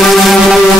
Música